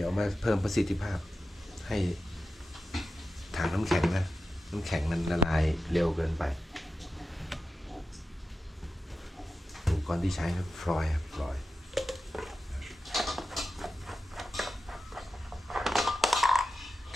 ดี๋ยวมาเพิ่มประสิทธิภาพให้ถังน้ำแข็งนะ น้ำแข็งมันละลายเร็วเกินไปอุปกรณ์ที่ใช้ครับฟลอยครับฟลอย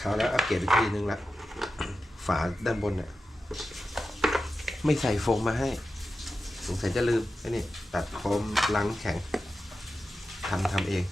คราวแล้วอัปเกรดอีกทีนึงละ ฝาด้านบนเนี่ยไม่ใส่โฟมมาให้ สงสัยจะลืมไอ้นี่ ตัดโฟมลังแข็งทำทำเอง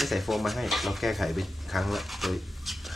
ไม่ใส่โฟมมาให้ เราแก้ไขไปครั้งละโดย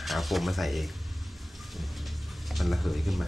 หาโฟมมาใส่เอง มันระเหยขึ้นมา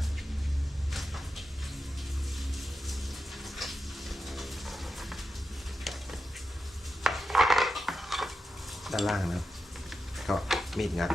ด้านล่างนะก็มีดงัด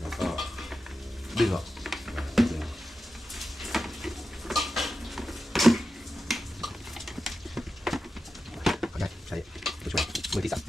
แล้วก็ดึงออกดึงก็ได้ใช้ผู้ช่วยมือที่สาม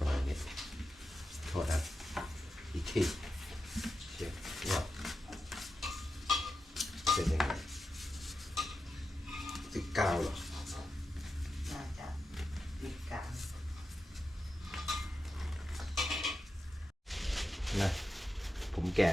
ประมาณนี้โทษนะอีกทีเช็คว่า เป็นยังไงสิบเก้าเหรอน่าจะติดกลางนะผมแกะ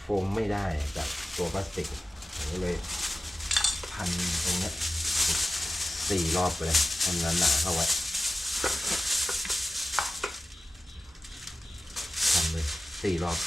โฟมไม่ได้จากตัวพลาสติกผมก็เลยพันตรงเนี้ยสี่รอบไปเลยทำหนาๆเข้าไว้ทำเลยสี่รอบ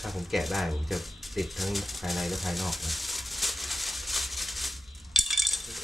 ถ้าผมแกะได้ผมจะ ติดทั้งภายในและภายนอกนะ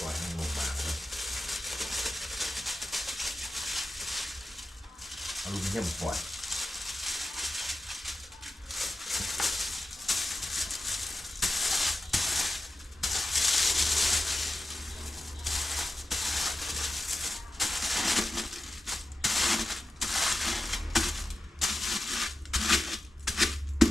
ปล่อยให้มันบางๆนะอลูมิเนียมฟอย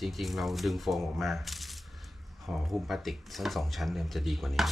จริง ๆ เราดึงโฟมออกมาห่อหุ้มพลาสติกทั้งสองชั้นเนี่ยมันจะดีกว่านี้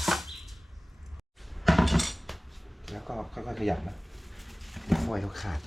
แล้วก็ค่อยๆขยับนะเดี๋ยวฟอยล์เราขาด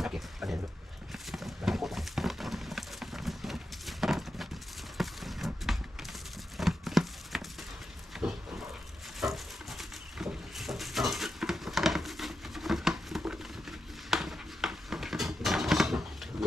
โอเคอันนี้ด้วยแล้วก็กดไป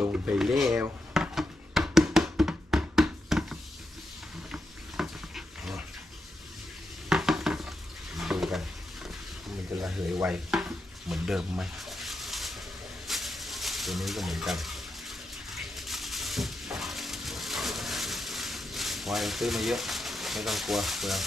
ลง ไปแล้วดูกัน มันจะระเหยไวเหมือนเดิมไหมตัวนี้ก็เหมือนกันไวซื้อมาเยอะ ไม่ต้องกลัวเปลือง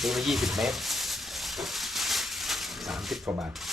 ซื้อมายี่สิบเมตรสามสิบกว่าบาท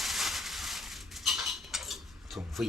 ส่งฟรี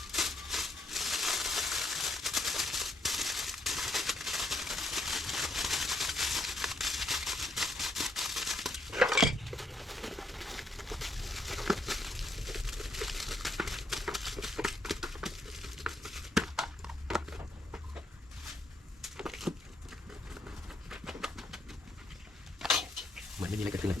เหมือนไม่มีอะไรเกิดขึ้นเลย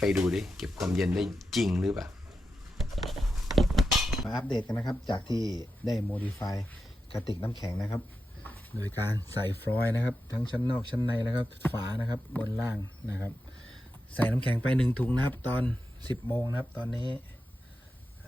ไปดูดิ เก็บความเย็นได้จริงหรือเปล่า มาอัปเดตกันนะครับ จากที่ได้โมดิฟายกระติกน้ำแข็งนะครับ โดยการใส่ฟลอยด์นะครับ ทั้งชั้นนอกชั้นในแล้วก็ฝานะครับบนล่างนะครับ ใส่น้ำแข็งไปหนึ่งถุงนะครับ ตอน 10โมงนะครับ ตอนนี้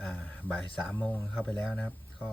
อ่าบ่ายสามโมงเข้าไปแล้วนะครับ ก็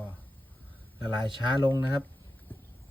ละลายช้าลงนะครับ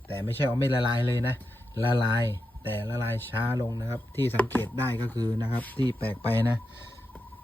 แต่ไม่ใช่ว่าไม่ละลายเลยนะ ละลาย แต่ละลายช้าลงนะครับ ที่สังเกตได้ก็คือนะครับ ที่แปลกไปนะ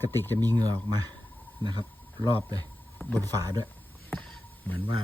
กระติกจะมีเหงื่อออกมานะครับ รอบเลย บนฝาด้วย เหมือนว่า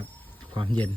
ความเย็น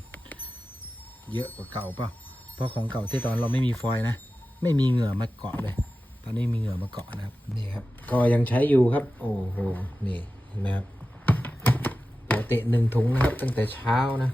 เยอะกว่าเก่าเปล่าเพราะของเก่าที่ตอนเราไม่มีฟอยนะ ไม่มีเหงื่อมาเกาะเลย ตอนนี้มีเหงื่อมาเกาะนะครับนี่ครับ ก็ยังใช้อยู่ครับ โอ้โหนี่เห็นไหมครับปกติหนึ่งถุงนะครับ ตั้งแต่เช้านะ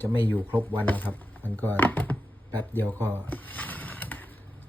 จะไม่อยู่ครบวันนะครับ มันก็แป๊บเดียวก็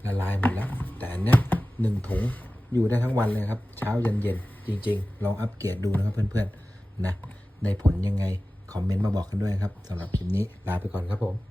ละลายหมดแล้ว แต่อันเนี้ยหนึ่งถุงอยู่ได้ทั้งวันเลยครับ เช้าเย็นเย็นจริง ๆ ลองอัปเกรดดูนะครับเพื่อนๆนะในผลยังไง คอมเมนต์มาบอกกันด้วยครับสำหรับคลิปนี้ลาไปก่อนครับผม